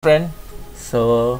friend. So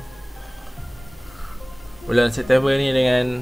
Bulan September ni dengan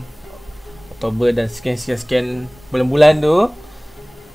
Oktober dan sekian-sekian bulan-bulan tu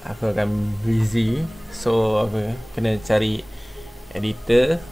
Aku akan busy. So aku kena cari editor.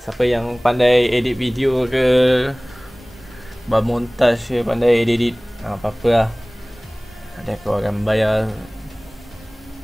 Siapa yang pandai edit video ke Buat montage ke pandai edit ha, Apa-apa lah. Nanti aku akan bayar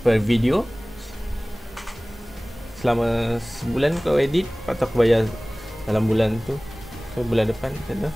Per video selama sebulan kau edit Lepas tu aku bayar dalam bulan tu. So bulan depan macam tu.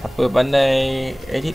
Apa pandai edit?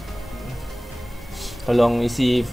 Tolong isi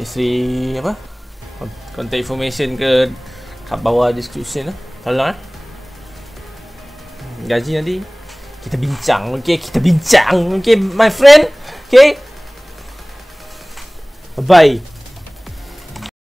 Isi apa? Contact information ke Kat bawah description lah. Tolong lah Gaji nanti Kita bincang Okay kita bincang Okay my friend? Okay Bye